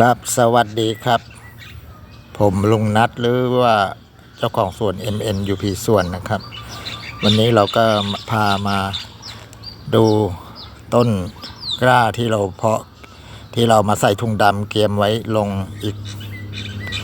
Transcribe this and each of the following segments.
ครับสวัสดีครับ ผมลุงนัดหรือว่าเจ้าของสวน MNUP ส่วนนะครับ วันนี้เราก็พามาดูต้นกล้าที่เราเพาะที่เรามาใส่ถุงดำเกียมไว้ลงอีก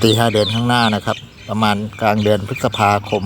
ตีห้าเดือนข้างหน้านะครับ ประมาณกลางเดือนพฤษภาคม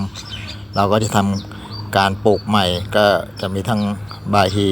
เราก็จะทำการปลูกใหม่ก็จะมีทั้งบาฮี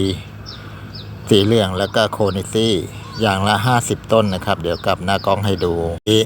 สีเหลืองแล้วก็โคนิซี่ อย่างละ 50 ต้นนะครับ เดี๋ยวกลับหน้ากล้องให้ดูนี่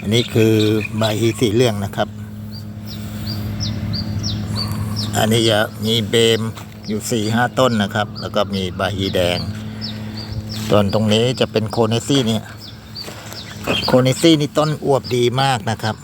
อันนี้คือใบฮีสีเหลืองนะครับ อันนี้จะมีเบมอยู่สี่ห้าต้นนะครับ แล้วก็มีใบฮีแดงต้นตรงนี้จะเป็นโคเนซี่เนี่ยโคเนซี่นี่ต้นอวบดีมากนะครับ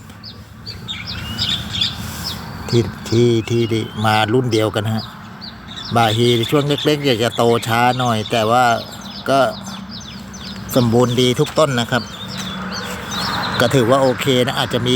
ที่ที่ที่ที่มารุ่นเดียวกันฮะบาฮีช่วงเล็กๆอยากจะโตช้าหน่อย แต่ว่าก็ สมบูรณ์ดีทุกต้นนะครับ ก็ถือว่าโอเคนะ อาจจะมี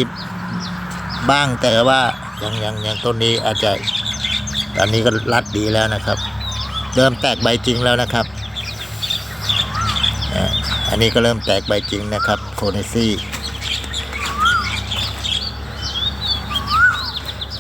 บ้างแต่ว่าอย่างอย่างอย่างต้นนี้อาจจะตอนนี้ก็รัดดีแล้วนะครับ เริ่มแตกใบจริงแล้วนะครับอันนี้ก็เริ่มแตกใบจริงนะครับโคเนซี่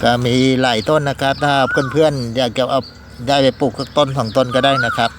ก็มีหลายต้นนะครับ ถ้าเพื่อนๆอยากจะเอาได้ไปปลูกสักต้นสองต้นก็ได้นะครับ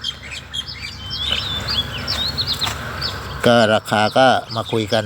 ก็ราคาก็มาคุยกัน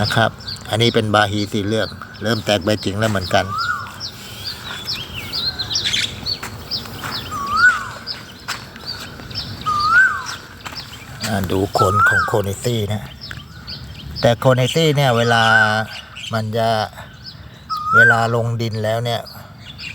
นะครับ อันนี้เป็นบาฮีสีเหลืองเริ่มแตกใบจริงแล้วเหมือนกัน ดูขนของโคเนซี่นะ แต่โคเนซี่เนี่ยเวลามันจะเวลาลงดินแล้วเนี่ย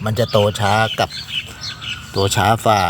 มันจะโตช้ากับโตช้าฝ่า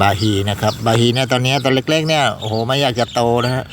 บาฮีนะครับ บาฮีเนี่ยตอนนี้ตอนเล็ก ๆ เนี่ยโอ้โหไม่อยากจะโตนะฮะ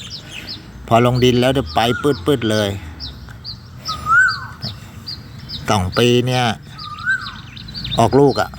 พอลงดินแล้วจะไปปืดๆเลยสองปีเนี่ยออกลูกอะ่ะ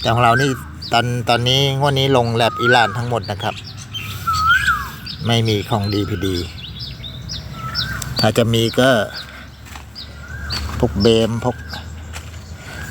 แต่ของเรานี่ตอนตอนนี้งวดนี้ลงแลบอีหลานทั้งหมดนะครับ ไม่มีของดีพีดี ถ้าจะมีก็พวกเบมพวก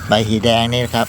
ใบหีแดงนี่นะครับ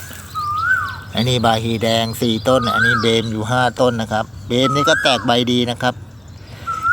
อันนี้ใบหีแดงสี่ต้น อันนี้เบมอยู่ห้าต้นนะครับ เบมนี่ก็แตกใบดีนะครับ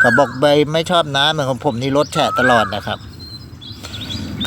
ก็บอกใบไม่ชอบน้ำเหมือนของผมนี่รสแฉะตลอดนะครับ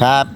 ครับ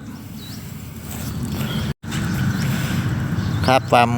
ครับความ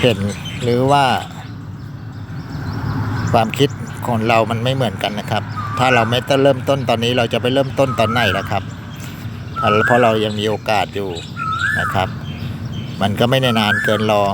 เห็นหรือว่า ความคิดของเรามันไม่เหมือนกันนะครับ ถ้าเราไม่ต้องเริ่มต้นตอนนี้เราจะไปเริ่มต้นตอนไหนล่ะครับเพราะเรายังมีโอกาสอยู่นะครับ มันก็ไม่ได้นานเกินรอ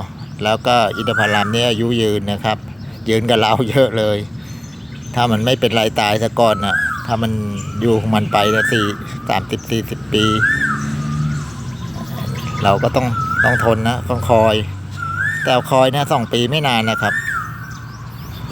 แล้วก็อินทผลัมเนี่ยอายุยืนนะครับ ยืนกับเราเยอะเลย ถ้ามันไม่เป็นไรตายซะก่อนนะถ้ามันอยู่ของมันไปละสี่สามสิบสี่สิบปี เราก็ต้องต้องทนนะต้องคอย แต่คอยนะสองปีไม่นานนะครับ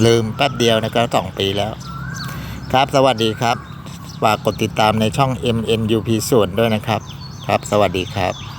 ลืมแป๊บเดียวนะครับสองปีแล้ว ครับสวัสดีครับฝากกดติดตามในช่อง MNUP ส่วนด้วยนะครับ ครับ สวัสดีครับ